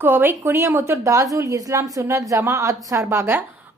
கோவை குனியமுத்தூர் தாசூல் இஸ்லாம் சுன்னத் ஜமாஅத் சார்பாக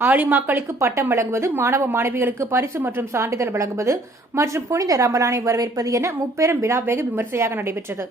ஆலிமாக்களுக்கு பட்டம் வழங்குவது மாணவ மாணவிகளுக்கு பரிசு மற்றும் சான்றிதழ் வழங்குவது மற்றும் புனித ரமலானை வரவேற்பது என முப்பெரும் விழா வெகு விமர்சையாக நடைபெற்றது.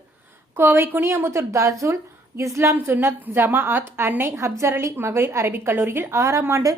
கோவை குனியமுத்தூர் தாசூல் இஸ்லாம் சுன்னத் ஜமாஅத் அன்னை ஹப்சர் அலி மகளிர் அரபிக் கல்லூரியில் ஆறாம் ஆண்டு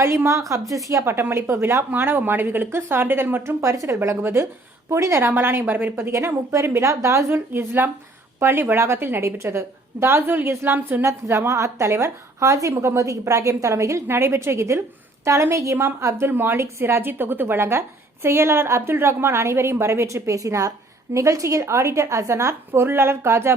ஆலிமா ஹப்ஜுசியா பட்டமளிப்பு விழா மாணவ மாணவிகளுக்கு சான்றிதழ் மற்றும் பரிசுகள் வழங்குவது புனித ரமலானை வரவேற்பது என முப்பெரும் விழா தாசுல் இஸ்லாம் பள்ளி வளாகத்தில் நடைபெற்றது. தாசுல் இஸ்லாம் சுன்னத் ஜமாஅத் தலைவர் ஹாஜி முகமது இப்ராஹிம் தலைமையில் நடைபெற்ற இதில் தலைமை இமாம் அப்துல் மாலிக் சிராஜி தொகுத்து வழங்க செயலாளர் அப்துல் ரஹ்மான் அனைவரையும் வரவேற்று பேசினார். நிகழ்ச்சியில் ஆடிட்டர் அசனார் பொருளாளர் காஜா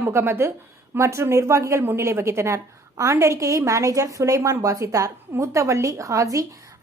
முகமது மற்றும் நிர்வாகிகள் முன்னிலை வகித்தனர். ஆண்டறிக்கையை மேனேஜர் சுலைமான் வாசித்தார். மூத்தவள்ளி ஹாஜி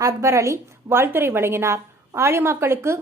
அக்பர் அலி வாழ்த்துரை வழங்கினார். ஆலிமாக்களுக்கு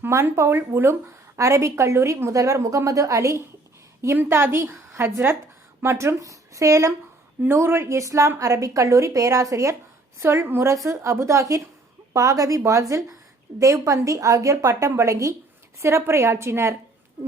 மன்பவுல் உலும் அரபிக் கல்லூரி முதல்வர் முகமது அலி இம்தாதி ஹஜ்ரத் மற்றும் சேலம் நூருல் இஸ்லாம் அரபிக் கல்லூரி பேராசிரியர் சொல் முரசு அபுதாகிர் பாகவி பாசில் தேவ்பந்தி ஆகியோர் பட்டம் வழங்கி சிறப்புரையாற்றினர்.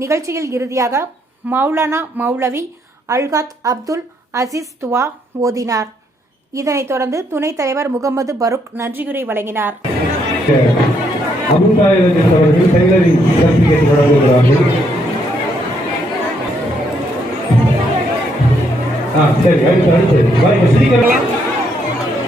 நிகழ்ச்சியில் இறுதியாக மௌலானா மௌலவி அல்காத் அப்துல் அசிஸ் துவா ஓதினார். இதனைத் தொடர்ந்து துணைத் தலைவர் முகமது பருக் நன்றியுரை வழங்கினார். அவர்கள் ஆ சரி அடுத்து அடுத்து வாங்க சிரிக்கலாம்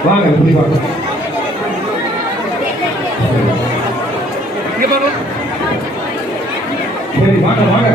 வாங்க இப்படி வாங்க. பார்க்கலாம் சரி வாங்க வாங்க.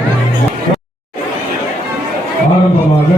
ஆரம்பமாக.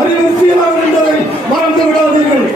அறிவுறுத்தியலாம் என்பதை மறந்து விடாதீர்கள்.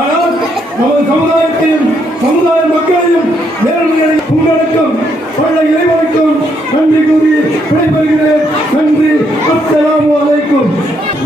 ஆனால் நமது சமுதாயத்தையும் சமுதாய மக்களையும் வேறு உள்ளடக்கம் பள்ள இறைவனுக்கும் நன்றி கூறி விடைபெறுகிறேன். நன்றி. அஸ்லாம் வலைக்கும்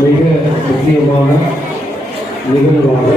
மிக முக்கியமான நிகழ்வாக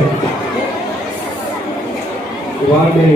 வார்த்தை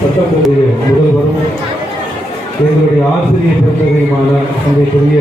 சட்டப்போதைய முதல்வரும் எங்களுடைய ஆசிரியர் பிரச்சனையுமான சந்தைக்குரிய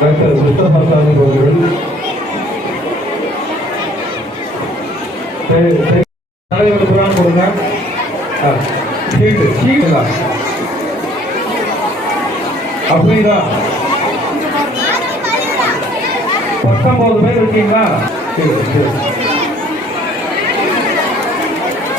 டாக்டர் முஸ்தபா சாஹிப் அவர்கள் தலைவர் குரான் கொடுங்க. சீட்டு சீட்டுதான் அப்படிங்களா பத்தொன்பது பேர் இருக்கீங்களா? சரி சரி.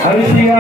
அரிசியா?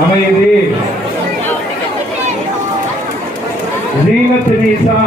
அமைதி. ஜீனத் நீசா.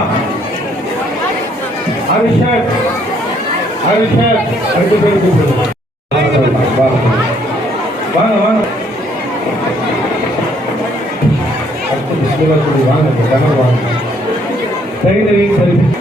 அரிஷத். அரிஷத். ரெண்டு பேருக்கு டைலரிங் சர்வீஸ்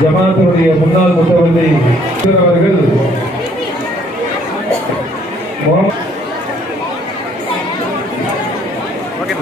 ஜமாத்தினுடைய முன்னாள் முத்தவல்லி அவர்கள்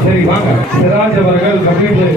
சரி வாங்க. சிராஜ் அவர்கள் கம்ப்யூட்டர்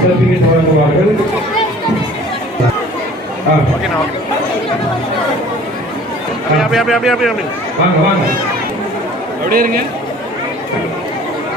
சர்டிபிகேட் வழங்குவார்கள். ஆ, அப்படி அப்படி அப்படி அப்படி அப்படி வாங்க வாங்க. அப்படியே இருங்க.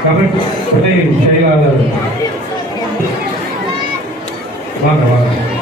கமிட்டி துணை செயலாளர். வாங்க வாங்க.